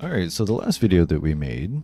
Alright, so the last video that we made,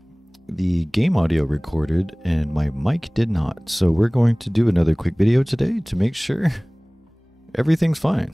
the game audio recorded and my mic did not. So we're going to do another quick video today to make sure everything's fine.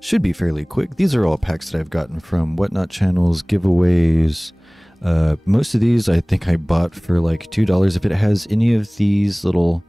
Should be fairly quick. These are all packs that I've gotten from Whatnot channels, giveaways. Uh, most of these I think I bought for like $2 if it has any of these little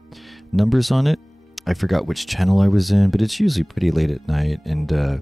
numbers on it. I forgot which channel I was in, but it's usually pretty late at night and uh,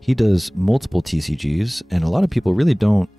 he does multiple TCGs, and a lot of people really don't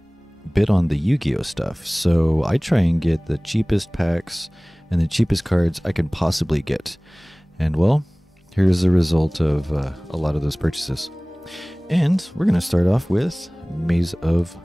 bid on the Yu Gi Oh stuff. So I try and get the cheapest packs and the cheapest cards I can possibly get. And well, here's the result of uh, a lot of those purchases. And we're going to start off with Maze of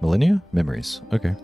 Millennia Memories. Okay.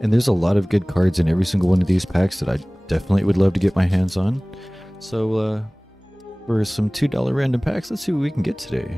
And there's a lot of good cards in every single one of these packs that I definitely would love to get my hands on. So, uh, for some $2 random packs, let's see what we can get today.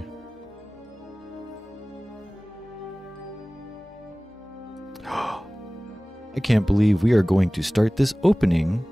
I can't believe we are going to start this opening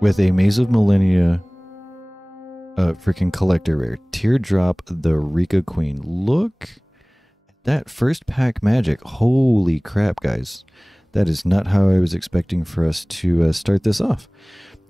with a Maze of Millennia uh, freaking collector rare. Teardrop the Rikka Queen. Look at that first pack magic. Holy crap, guys. That is not how I was expecting for us to uh, start this off.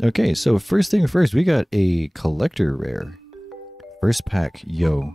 Okay, so first thing first, we got a collector rare. First pack, yo.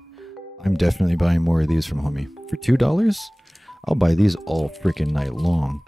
I'm definitely buying more of these from homie. For $2? I'll buy these all freaking night long.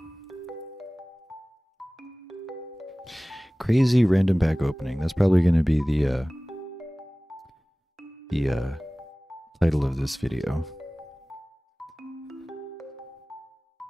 Crazy random pack opening. That's probably going to be the uh, the uh, title of this video.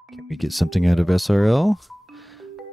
Can we get something out of SRL?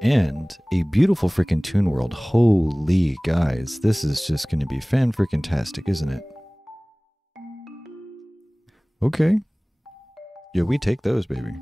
And a beautiful freaking Toon World. Holy guys, this is just going to be fan freaking tastic, isn't it? Okay. Yeah, we take those, baby.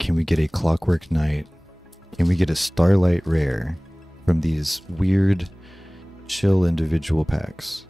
Can we get a Clockwork Knight? Can we get a Starlight Rare from these weird, chill individual packs?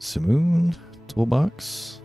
Simoon Toolbox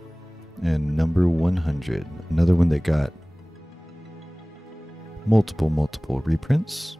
and number 100. Another one that got multiple, multiple reprints.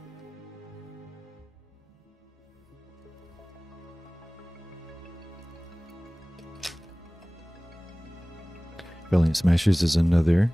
Valiant Smashers is another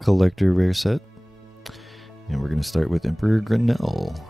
collector rare set. And we're going to start with Emperor Grenell.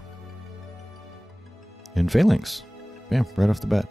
And Phalanx. Bam, right off the bat.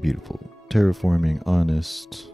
Beautiful. Terraforming, honest.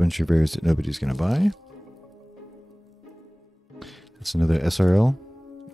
Bunch of rares that nobody's going to buy. That's another SRL.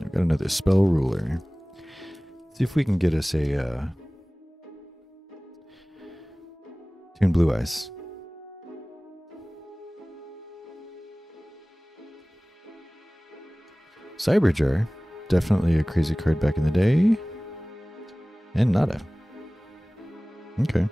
I've got another Spell Ruler. See if we can get us a uh, Toon Blue Eyes. Cyberjar, definitely a crazy card back in the day. And Nada. Okay.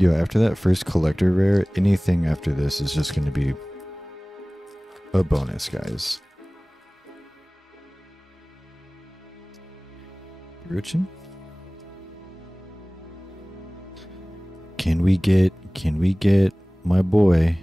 Yo, after that first collector rare, anything after this is just going to be a bonus, guys. Ruchin? Can we get, can we get my boy?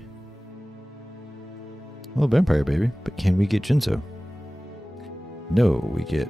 Well, vampire baby, but can we get Jinzo? No, we get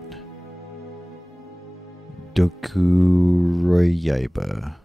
Dokuroyaiba.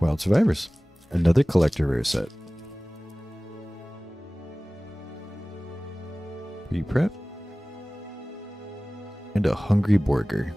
Wild Survivors. Another collector rare set. Pre-prep. And a Hungry Burger.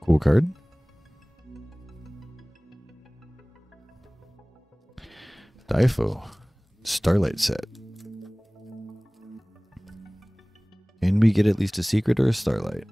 Cool card. Difo. Starlight set. Can we get at least a secret or a starlight?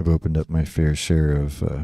I've opened up my fair share of uh,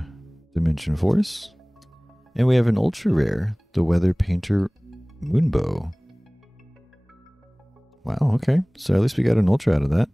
Dimension Force. And we have an ultra rare, the Weather Painter Moonbow. Wow, okay. So at least we got an ultra out of that.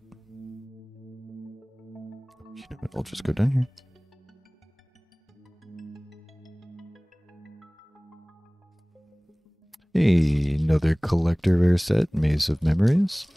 You know what, I'll just go down here. Hey, another collector rare set, Maze of Memories.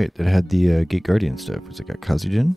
Right, it had the uh, Gate Guardian stuff. Was it got Kazejin?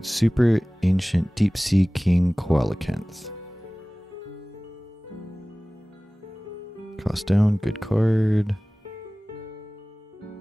Super Ancient Deep Sea King Coelacanth. Cost down, good card.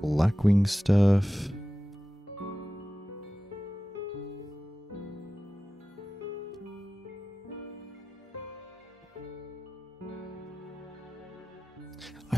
Blackwing stuff.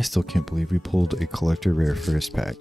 I still can't believe we pulled a collector rare first pack.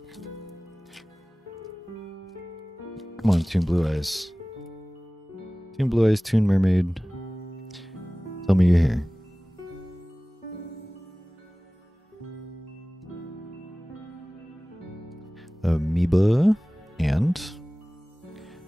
Come on, Toon Blue Eyes. Toon Blue Eyes, Toon Mermaid. Tell me you're here. Amoeba and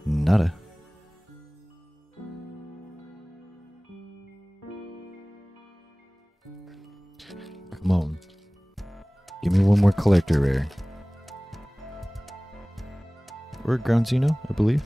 nada. Come on. Give me one more collector rare. Or Ground Xeno, I believe.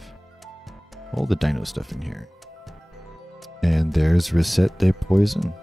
All the dino stuff in here. And there's Reset de Poison.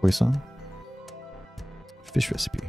Poison? Fish recipe.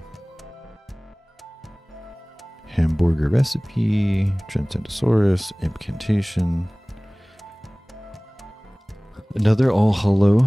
Hamburger recipe. Transcendosaurus. Incantation. Another all hollow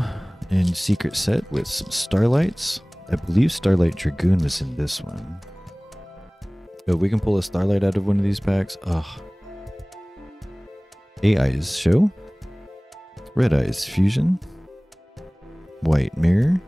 and secret set with some starlights. I believe Starlight Dragoon was in this one. If we can pull a Starlight out of one of these packs, ugh. A Show. Red Eyes Fusion. White Mirror.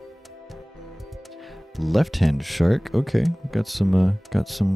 Left Hand Shark. Okay, got some uh, got some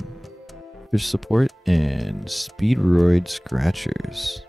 fish support and Speedroid Scratchers.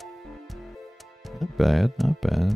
Not bad, not bad.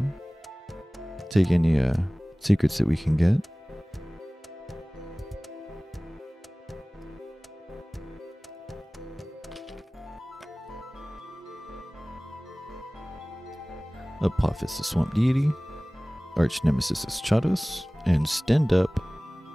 Take any uh, secrets that we can get. Apophis the Swamp Deity, Archnemeses Eschatos, and Stand Up,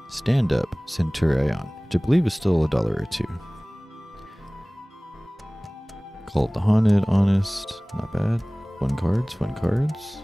Stand Up Centurion, which I believe is still a dollar or two. Call of the Haunted, Honest, not bad. Fun cards, fun cards.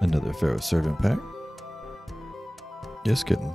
Another Pharaoh Servant pack. Yes, kidding.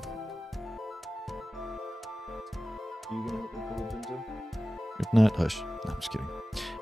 Hush. No, I'm just kidding.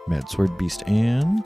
Mad Sword Beast and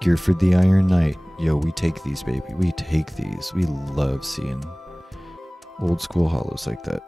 Gearfried the Iron Knight. Yo, we take these, baby. We take these. We love seeing old school hollows like that.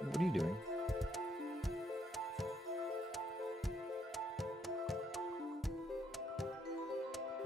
What are you doing?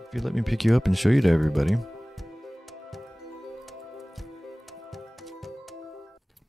If you let me pick you up and show you to everybody.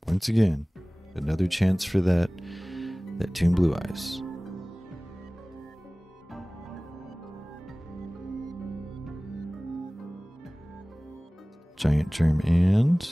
Once again, another chance for that that Toon Blue Eyes. Giant Germ and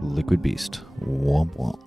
Liquid Beast. Womp womp.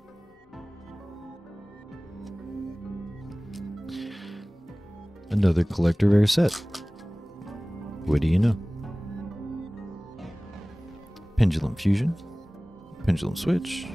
Another collector rare set. What do you know? Pendulum Fusion. Pendulum Switch.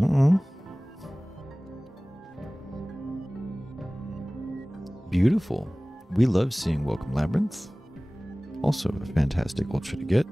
Uh-uh. Beautiful. We love seeing Welcome Labyrinth. Also a fantastic ultra to get.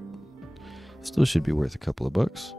Still should be worth a couple of bucks.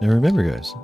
Now remember guys,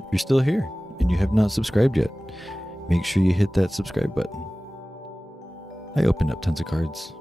if you're still here and you have not subscribed yet, make sure you hit that subscribe button. I opened up tons of cards.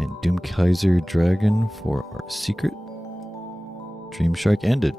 And Doomkaiser Dragon for our secret. Dream Shark ended.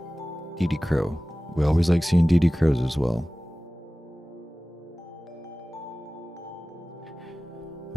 DD Crow. We always like seeing DD Crows as well.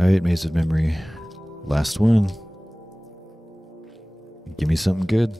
Alright, Maze of Memory. Last one. Give me something good.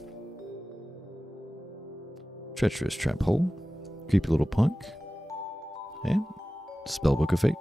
Treacherous Trap Hole. Creepy Little Punk. And Spellbook of Fate.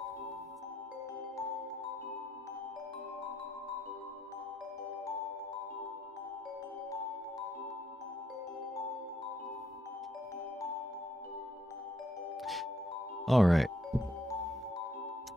All right.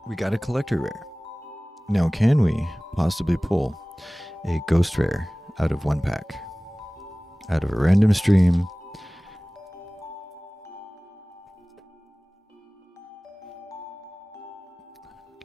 We got a collector rare. Now, can we possibly pull a ghost rare out of one pack? Out of a random stream?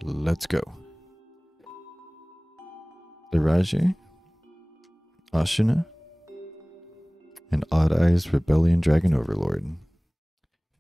Let's go. Liraje, Ashina, and Odd Eyes Rebellion Dragon Overlord.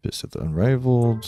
Fist of the Unrivaled,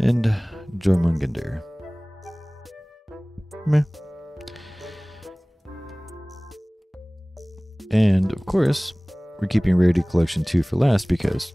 and Jormungandr. Meh. And of course, we're keeping Rarity Collection 2 for last because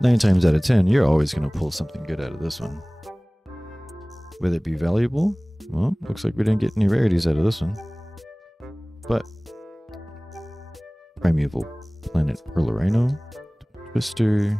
9 times out of 10, you're always going to pull something good out of this one. Will it be valuable? Well, looks like we didn't get any rarities out of this one. But Primeval Planet Perlereino, Twister,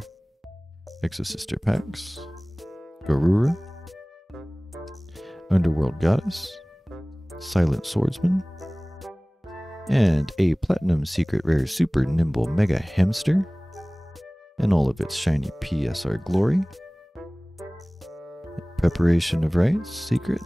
Exosister Pax, Garura, Underworld Goddess, Silent Swordsman, and a Platinum Secret Rare Super Nimble Mega Hamster, and all of its shiny PSR glory. Preparation of Rites Secret,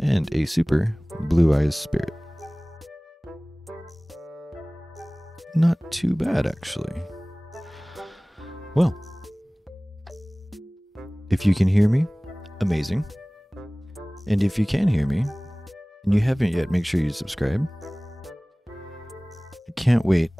and a Super Blue Eyes Spirit. Not too bad, actually. Well, if you can hear me, amazing. And if you can hear me, and you haven't yet, make sure you subscribe. I can't wait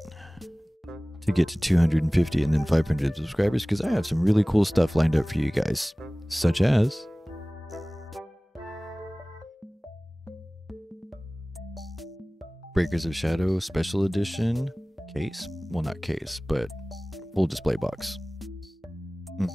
to get to 250 and then 500 subscribers because I have some really cool stuff lined up for you guys, such as Breakers of Shadow Special Edition case. Well, not case, but full display box. Mm.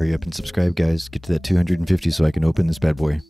Hurry up and subscribe, guys. Get to that 250 so I can open this bad boy.